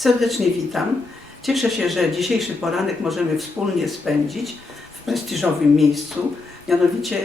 Serdecznie witam. Cieszę się, że dzisiejszy poranek możemy wspólnie spędzić w prestiżowym miejscu, mianowicie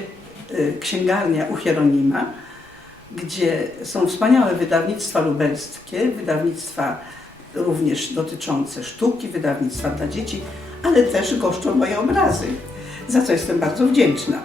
y, księgarnia u Hieronima, gdzie są wspaniałe wydawnictwa lubelskie, wydawnictwa również dotyczące sztuki, wydawnictwa dla dzieci, ale też goszczą moje obrazy, za co jestem bardzo wdzięczna.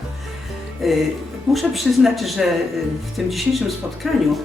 Y, Muszę przyznać, że y, w tym dzisiejszym spotkaniu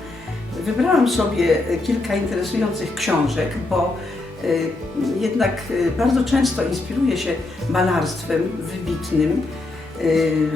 wybrałam sobie kilka interesujących książek, bo y, jednak y, bardzo często inspiruję się malarstwem wybitnym.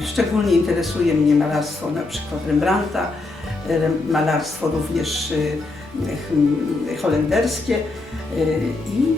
Szczególnie interesuje mnie malarstwo na przykład Rembrandta, malarstwo również holenderskie i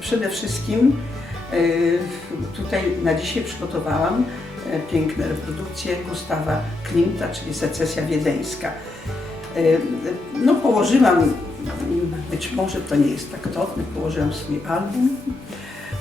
przede wszystkim tutaj na dzisiaj przygotowałam e, piękne reprodukcje Gustawa Klimta, czyli secesja wiedeńska. E, No położyłam, być może to nie jest taktowne, położyłam swój album,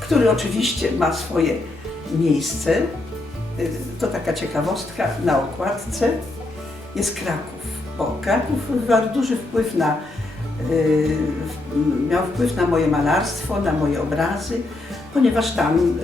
który oczywiście ma swoje miejsce. E, To taka ciekawostka na okładce jest Kraków, bo Kraków wywarł duży wpływ na, w- miał wpływ na moje malarstwo, na moje obrazy, ponieważ tam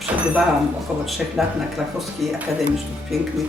Przebywałam około trzech lat na Krakowskiej Akademii Sztuk Pięknych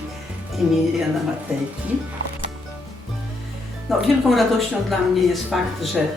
imienia Matejki. No, wielką radością dla mnie jest fakt, że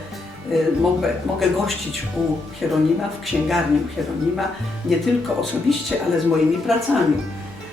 y, mogę, mogę gościć u Hieronima, w księgarni u Hieronima, nie tylko osobiście, ale z moimi pracami.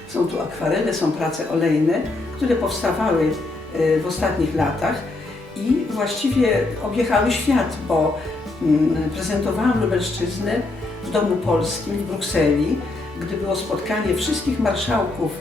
Są tu akwarele, są prace olejne, które powstawały y, w ostatnich latach i właściwie objechały świat, bo mm, prezentowałam Lubelszczyznę w Domu Polskim w Brukseli, gdy było spotkanie wszystkich marszałków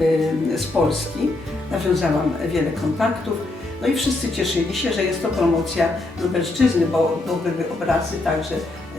y, z Polski. Nawiązałam wiele kontaktów. No i wszyscy cieszyli się, że jest to promocja Lubelszczyzny, bo, bo były obrazy także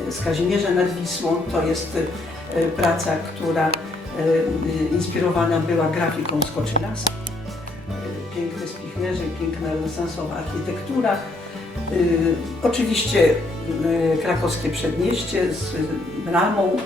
y, z Kazimierza nad Wisłą. To jest y, praca, która y, inspirowana była grafiką Skoczylas. Y, Piękne spichlerze, piękna renesansowa architektura. Oczywiście krakowskie przedmieście z bramą.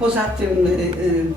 Poza tym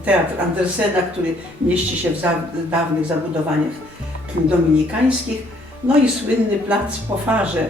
teatr Andersena, który mieści się w dawnych zabudowaniach dominikańskich. No i słynny plac po Farze,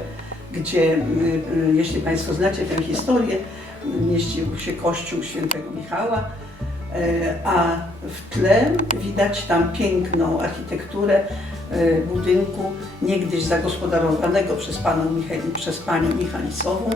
gdzie, y, y, jeśli Państwo znacie tę historię, mieścił się kościół świętego Michała, y, a w tle widać tam piękną architekturę y, budynku, niegdyś zagospodarowanego przez, panią Michał, przez panią Michalisową.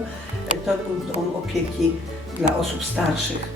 Y, To był dom opieki dla osób starszych.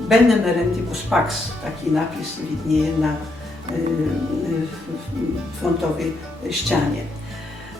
Benemerentibus Pax, taki napis widnieje na frontowej ścianie.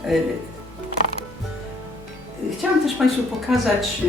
Y, Chciałam też Państwu pokazać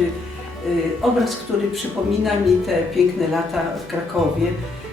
y, obraz, który przypomina mi te piękne lata w Krakowie,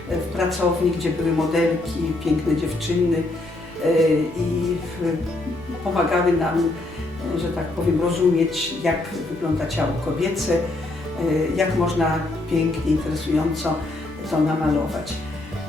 w pracowni, gdzie były modelki, piękne dziewczyny y, i pomagały nam, że tak powiem, rozumieć, jak wygląda ciało kobiece, jak można pięknie, interesująco to namalować.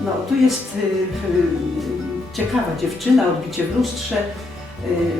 No, tu jest y, y, ciekawa dziewczyna, odbicie w lustrze. Y,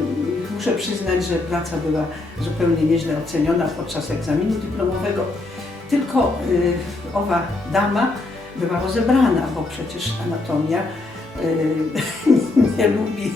Muszę przyznać, że praca była zupełnie nieźle oceniona podczas egzaminu dyplomowego. Tylko owa dama była rozebrana, bo przecież anatomia nie lubi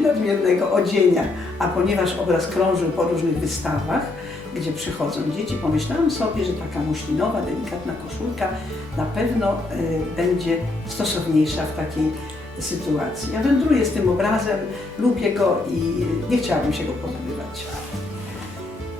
nadmiernego odzienia. A ponieważ obraz krążył po różnych wystawach, gdzie przychodzą dzieci, pomyślałam sobie, że taka muślinowa, delikatna koszulka na pewno y, będzie stosowniejsza w takiej sytuacji. Ja wędruję z tym obrazem, lubię go i nie chciałabym się go pozbywać.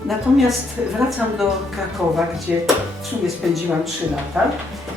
Natomiast wracam do Krakowa, gdzie w sumie spędziłam 3 lata.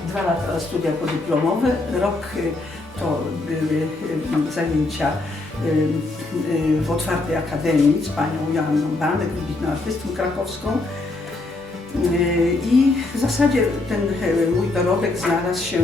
Dwa lata studia podyplomowe, rok to były y, zajęcia y, y, w otwartej akademii z panią Joanną Banek, wybitną artystką krakowską. I w zasadzie ten mój dorobek znalazł się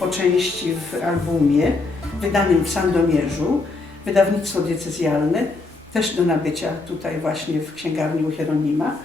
po części w albumie wydanym w Sandomierzu, wydawnictwo diecezjalne, też do nabycia tutaj właśnie w księgarni u Hieronima.